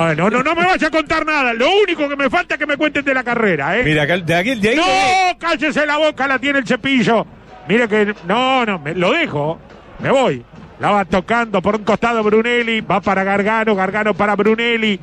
Ah, no, no, no me vaya a contar nada. Lo único que me falta es que me cuenten de la carrera, ¿eh? Mira, de, aquí, de ahí no, cállese la boca, la tiene el cepillo. Mire que. No, no, me, lo dejo. Me voy. La va tocando por un costado Brunelli. Va para Gargano, Gargano para Brunelli.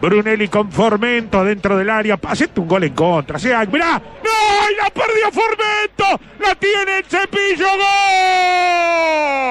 Brunelli con Formento dentro del área. Hacete un gol en contra. Sea, mirá. ¡No! ¡Y la perdió Formento! ¡La tiene el cepillo!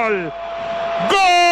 ¡Gol! ¡Gol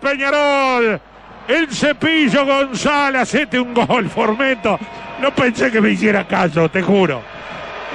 Peñarol! El cepillo González, hacete un gol, Formento. No pensé que me hiciera caso, te juro.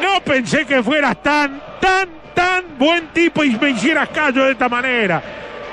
No pensé que fueras tan, tan, tan buen tipo y me hicieras caso de esta manera.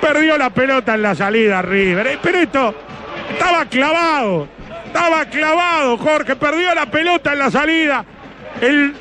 Perdió la pelota en la salida River. Eh, Pero esto estaba clavado. Estaba clavado, Jorge. Perdió la pelota en la salida. El,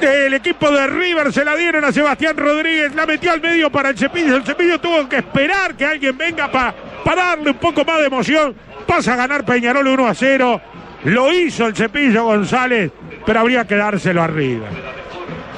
el equipo de River se la dieron a Sebastián Rodríguez. La metió al medio para el cepillo. El cepillo tuvo que esperar que alguien venga para darle un poco más de emoción. Pasa a ganar Peñarol 1 a 0. Lo hizo el cepillo González, pero habría que dárselo a River.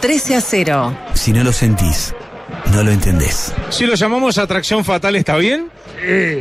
13 a 0. Si no lo sentís, no lo entendés. Si lo llamamos atracción fatal, ¿está bien?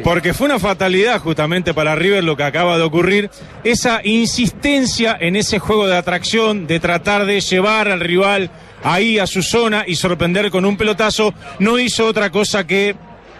Porque fue una fatalidad justamente para River lo que acaba de ocurrir. Esa insistencia en ese juego de atracción, de tratar de llevar al rival ahí a su zona y sorprender con un pelotazo, no hizo otra cosa que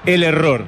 el error.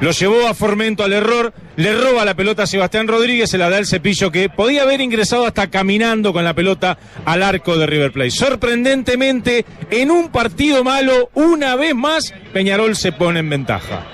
Lo llevó a Formento al error, le roba la pelota a Sebastián Rodríguez, se la da el cepillo que podía haber ingresado hasta caminando con la pelota al arco de River Plate. Sorprendentemente, en un partido malo, una vez más, Peñarol se pone en ventaja.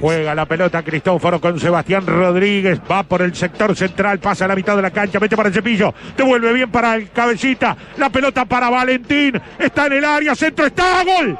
Juega la pelota Cristóforo con Sebastián Rodríguez. Va por el sector central, pasa a la mitad de la cancha, mete para el cepillo. Devuelve bien para el cabecita. La pelota para Valentín. Está en el área, centro está. ¡Gol!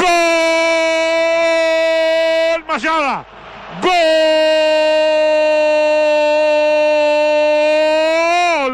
¡Gol! Mayada. ¡Gol!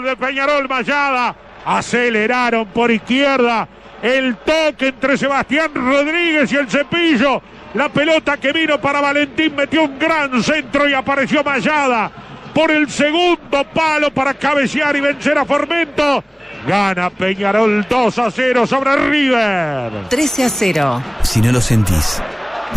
De Peñarol Mayada. Aceleraron por izquierda. El toque entre Sebastián Rodríguez y el cepillo. La pelota que vino para Valentín metió un gran centro y apareció Mayada por el segundo palo para cabecear y vencer a Formento. Gana Peñarol 2 a 0 sobre River. 13 a 0. Si no lo sentís,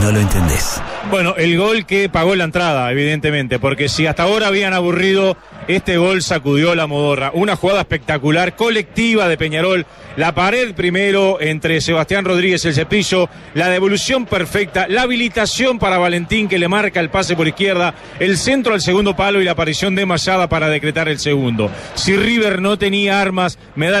no lo entendés. Bueno, el gol que pagó la entrada, evidentemente, porque si hasta ahora habían aburrido, este gol sacudió la modorra. Una jugada espectacular, colectiva de Peñarol. La pared primero entre Sebastián Rodríguez el cepillo, la devolución perfecta, la habilitación para Valentín que le marca el pase por izquierda, el centro al segundo palo y la aparición de para decretar el segundo. Si River no tenía armas, me da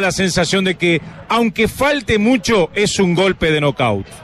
la sensación de que, aunque falte mucho, es un golpe de knockout.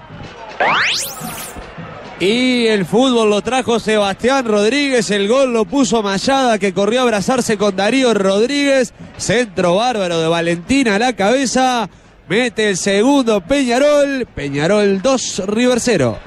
Y el fútbol lo trajo Sebastián Rodríguez, el gol lo puso Mayada que corrió a abrazarse con Darío Rodríguez, centro bárbaro de Valentina a la cabeza, mete el segundo Peñarol, Peñarol 2, River 0.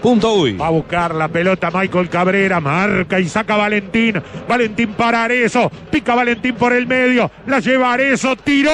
Punto uy. Va a buscar la pelota Michael Cabrera, marca y saca Valentín. Valentín para Arezo, pica Valentín por el medio, la lleva Arezo, tiró.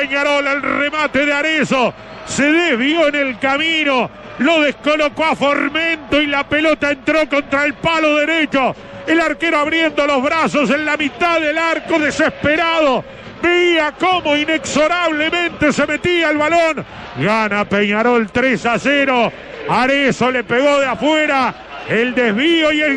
Peñarol, el remate de Arezo. Se desvió en el camino, lo descolocó a Formento y la pelota entró contra el palo derecho. El arquero abriendo los brazos en la mitad del arco, desesperado. Veía cómo inexorablemente se metía el balón. Gana Peñarol 3 a 0. Arezo le pegó de afuera. El desvío y el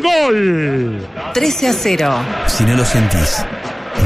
gol. 13 a 0. Si no lo sentís,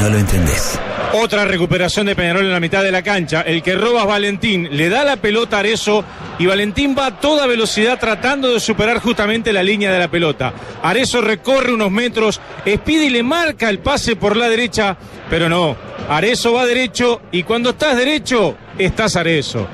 no lo entendés. Otra recuperación de Peñarol en la mitad de la cancha. El que roba es Valentín. Le da la pelota a Arezo y Valentín va a toda velocidad tratando de superar justamente la línea de la pelota. Arezo recorre unos metros, Speedy le marca el pase por la derecha, pero no. Arezo va derecho y cuando estás derecho, estás Arezo.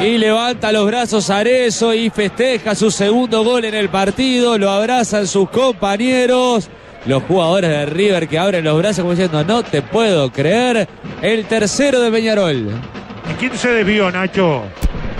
Y levanta los brazos Arezo y festeja su segundo gol en el partido, lo abrazan sus compañeros. Los jugadores de River que abren los brazos como diciendo, no te puedo creer. El tercero de Peñarol. ¿Y quién se desvió, Nacho?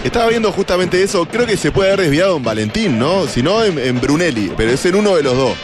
Estaba viendo justamente eso. Creo que se puede haber desviado en Valentín, ¿no? Si no, en, en Brunelli. Pero es en uno de los dos.